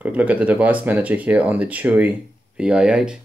Quick look at the device manager here on the Chuwi Vi8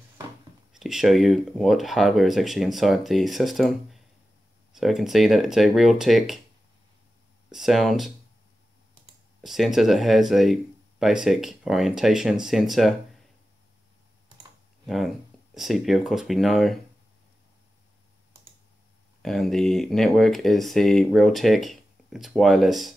to show you what hardware is actually inside the system. So I can see that it's a Realtek sound sensor that has a basic orientation sensor. Uh, CPU of course we know. And the network is the Realtek, it's wireless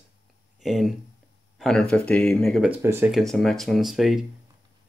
in 150 megabits per second is the maximum speed.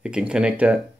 it can connect at.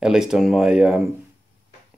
at least on my um,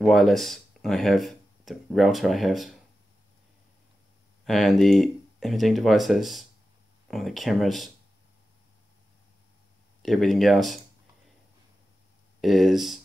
wireless I have, the router I have. And the imaging devices, or the cameras, everything else is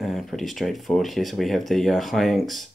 uh, pretty straightforward here. So we have the uh, Hynix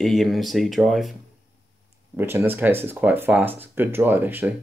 eMMC drive, which in this case is quite fast. Good drive actually.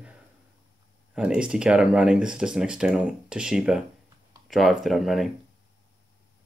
An SD card I'm running. This is just an external Toshiba drive that I'm running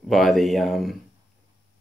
via the um,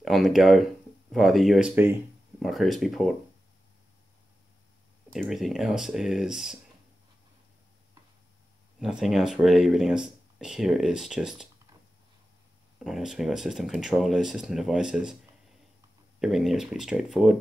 on the go via the USB micro USB port. Everything else is nothing else really. Everything else here is just what else we got? System controllers, system devices. Everything there is pretty straightforward.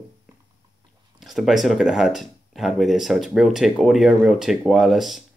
So the basic look at the hard hardware there. So it's Realtek audio, Realtek wireless,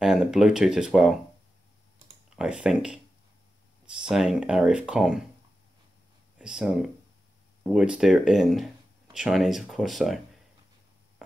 and the Bluetooth as well. I think it's saying RF com. There's some words there in Chinese, of course. So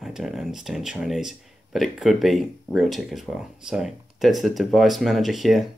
I don't understand Chinese, but it could be Realtek as well. So that's the device manager here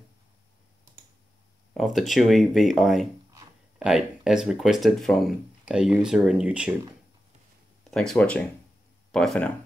of the Chuwi Vi8 as requested from a user in YouTube. Thanks for watching. Bye for now.